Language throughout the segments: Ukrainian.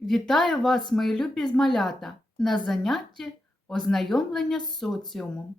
Вітаю вас, мої любі малята, на занятті ознайомлення з соціумом.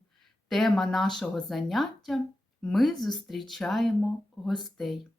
Тема нашого заняття Ми зустрічаємо гостей.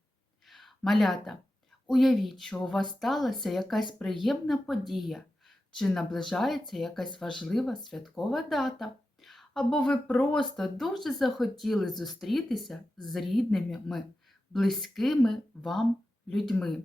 Малята, уявіть, що у вас сталася якась приємна подія, чи наближається якась важлива святкова дата, або ви просто дуже захотіли зустрітися з рідними, близькими вам людьми.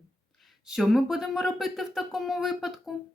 Що ми будемо робити в такому випадку?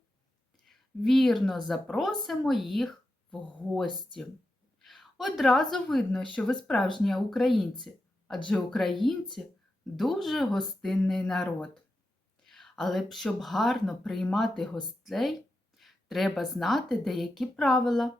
Вірно, запросимо їх в гості. Одразу видно, що ви справжні українці, адже українці дуже гостинний народ. Але щоб гарно приймати гостей, треба знати деякі правила.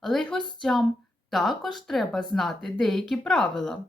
Але й гостям також треба знати деякі правила.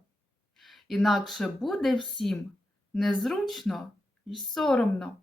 Інакше буде всім незручно й соромно.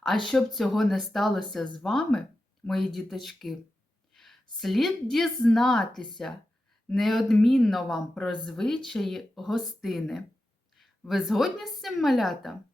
А щоб цього не сталося з вами, мої діточки, слід дізнатися неодмінно вам про звичаї гостини. Ви згодні з цим малята?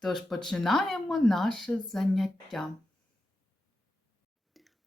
Тож починаємо наше заняття.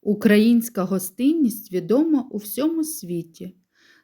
Українська гостинність відома у всьому світі.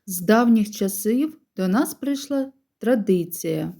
З давніх часів до нас прийшла традиція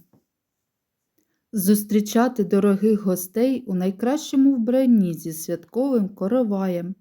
зустрічати дорогих гостей у найкращому вбранні зі святковим короваєм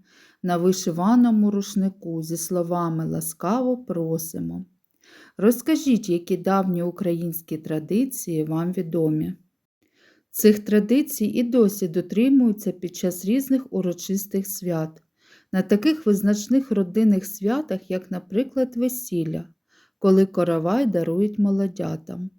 на вишиваному рушнику зі словами ласкаво просимо. Розкажіть, які давні українські традиції вам відомі. Цих традицій і досі дотримуються під час різних урочистих свят, на таких визначних родинних святах, як, наприклад, весілля, коли коровай дарують молодятам.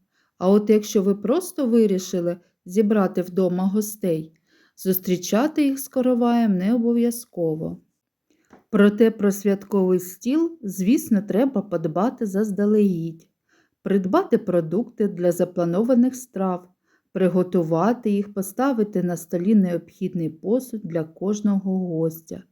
А от якщо ви просто вирішили зібрати вдома гостей, зустрічати їх з короваєм не обов'язково. Проте про святковий стіл, звісно, треба подбати заздалегідь, придбати продукти для запланованих страв, приготувати їх, поставити на столі необхідний посуд для кожного гостя,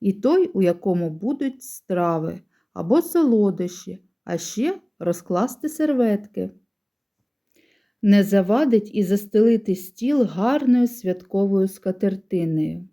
і той, у якому будуть страви або солодощі, а ще розкласти серветки. Не завадить і застелити стіл гарною святковою скатертиною.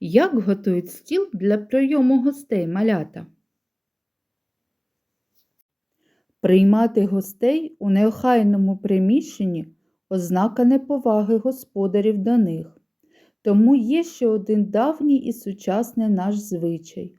Як готують стіл для прийому гостей малята? Приймати гостей у неохайному приміщенні ознака неповаги господарів до них. Тому є ще один давній і сучасний наш звичай.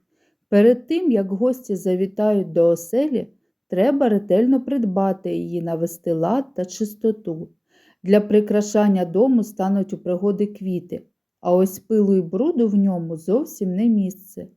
Перед тим, як гості завітають до оселі, треба ретельно придбати її, навести лад та чистоту. Для прикрашання дому стануть у пригоди квіти, а ось пилу і бруду в ньому зовсім не місце.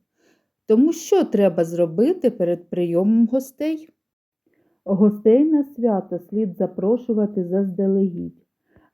Тому що треба зробити перед прийомом гостей? Гостей на свято слід запрошувати заздалегідь.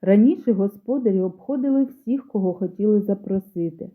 Раніше господарі обходили всіх, кого хотіли запросити.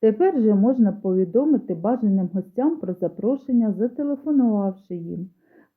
Тепер же можна повідомити бажаним гостям про запрошення, зателефонувавши їм.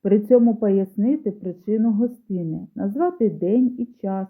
При цьому пояснити причину гостини, назвати день і час,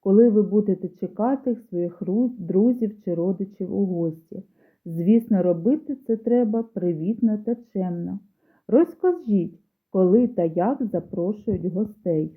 коли ви будете чекати своїх друзів чи родичів у гості. Звісно, робити це треба привітно та чемно. Розкажіть, коли та як запрошують гостей.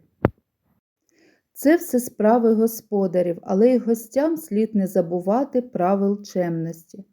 Це все справи господарів, але й гостям слід не забувати правил чемності.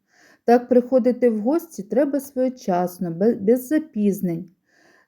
Так приходити в гості треба своєчасно, без запізнень.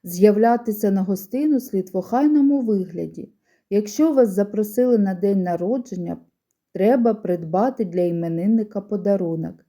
З'являтися на гостину слід в охайному вигляді. Якщо вас запросили на день народження, треба придбати для іменинника подарунок.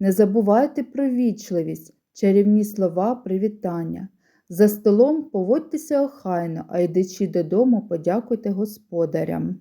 Не забувайте про вічливість, чарівні слова привітання. За столом поводьтеся охайно, а йдучи додому, подякуйте господарям.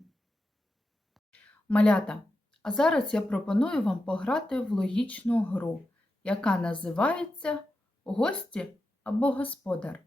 Малята, а зараз я пропоную вам пограти в логічну гру, яка називається Гості або господар.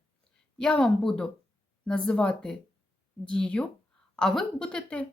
Я вам буду називати дію, а ви будете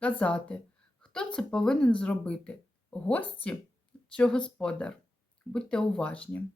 казати, хто це повинен зробити гості чи господар. Будьте уважні.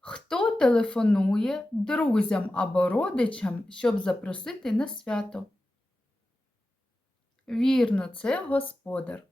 Хто телефонує друзям або родичам, щоб запросити на свято? Вірно, це господар.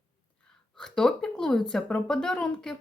Хто піклується про подарунки?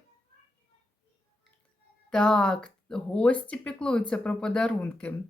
Так, гості піклуються про подарунки.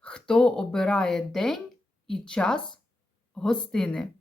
Хто обирає день і час гостини?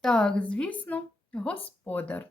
Так, звісно, господар.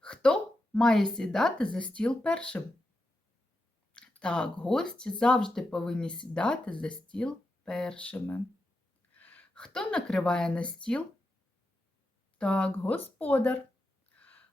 Хто має сідати за стіл першим? Так, гості завжди повинні сідати за стіл першими. Хто накриває на стіл? Так, господар.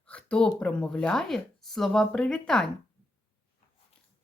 Хто промовляє слова привітань?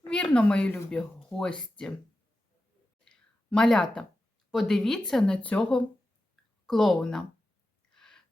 Вірно, мої любі гості. Малята, подивіться на цього клоуна.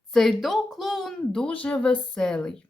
Цей до-клоун дуже веселий,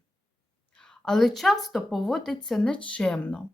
але часто поводиться нечемно,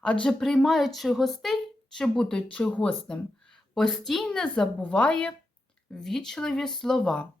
адже приймаючи гостей чи будучи гостем, постійно забуває ввічливі слова.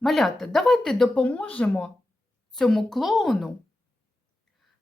Малята, давайте допоможемо цьому клоуну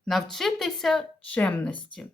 навчитися чемності.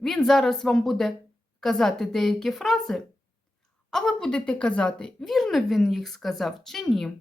Він зараз вам буде казати деякі фрази, а ви будете казати, вірно він їх сказав чи ні.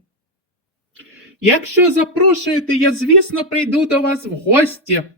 Якщо запрошуєте, я, звісно, прийду до вас в гості.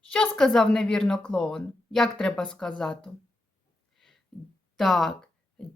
Що сказав невірно клоун? Як треба сказати? Так,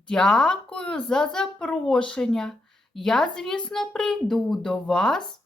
дякую за запрошення. Я, звісно, прийду до вас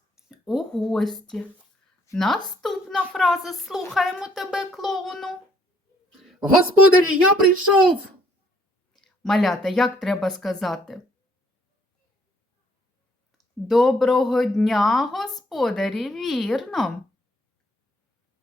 у гості. Наступна фраза слухаємо тебе, клоуну. Господарі, я прийшов. Малята, як треба сказати? Доброго дня, господарі, вірно.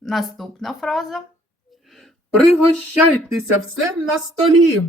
Наступна фраза. Пригощайтеся все на столі.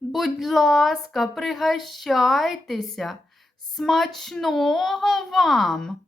Будь ласка, пригощайтеся. Смачного вам.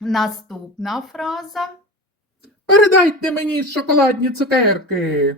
Наступна фраза. Передайте мені шоколадні цукерки.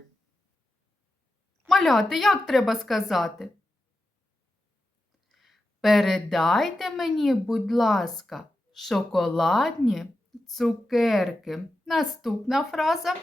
Маляти, як треба сказати? Передайте мені, будь ласка, шоколадні цукерки. Наступна фраза.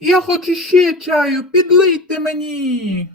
Я хочу ще чаю, підлийте мені.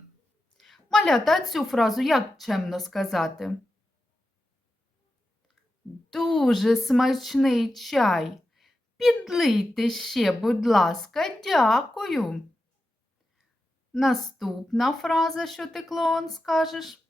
Малята, цю фразу як чемно сказати? Дуже смачний чай. Підлийте ще, будь ласка, дякую. Наступна фраза, що ти клоун скажеш?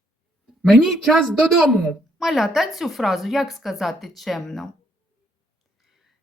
Мені час додому. Малята, цю фразу як сказати чемно?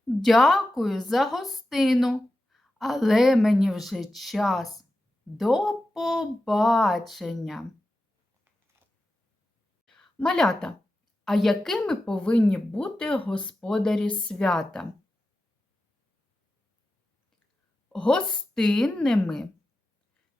Дякую за гостину, але мені вже час. До побачення. Малята, а якими повинні бути господарі свята? Гостинними,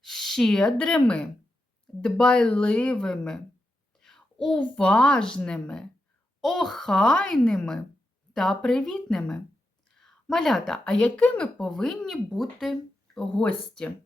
щедрими, дбайливими, уважними, охайними та привітними. Малята, а якими повинні бути гості?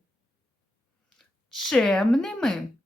Чемними,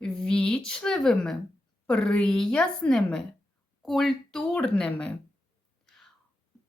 вічливими, приязними, культурними.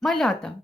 Малята,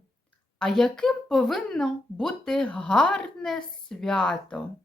а яким повинно бути гарне свято?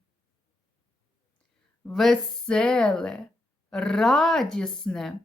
Веселе, радісне,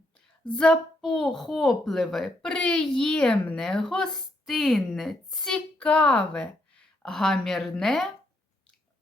запохопливе, приємне, гостинне, цікаве, гамірне,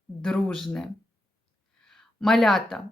дружне. Малята,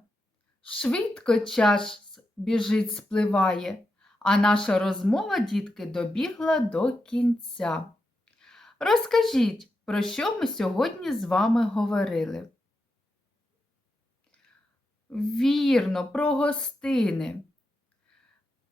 швидко час біжить, спливає, а наша розмова, дітки, добігла до кінця. Розкажіть, про що ми сьогодні з вами говорили? Вірно, про гостини.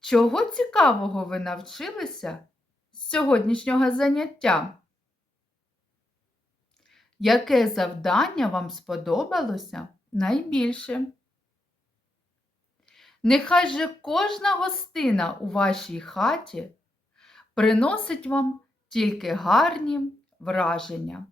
Чого цікавого ви навчилися з сьогоднішнього заняття? Яке завдання вам сподобалося найбільше? Нехай же кожна гостина у вашій хаті приносить вам тільки гарні враження.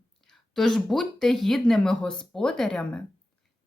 Тож будьте гідними господарями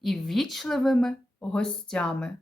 і ввічливими гостями.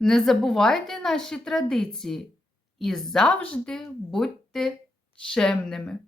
Не забувайте наші традиції і завжди будьте чемними.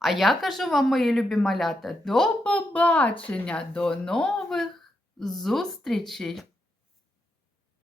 А я кажу вам, мої любі малята, до побачення, до нових зустрічей!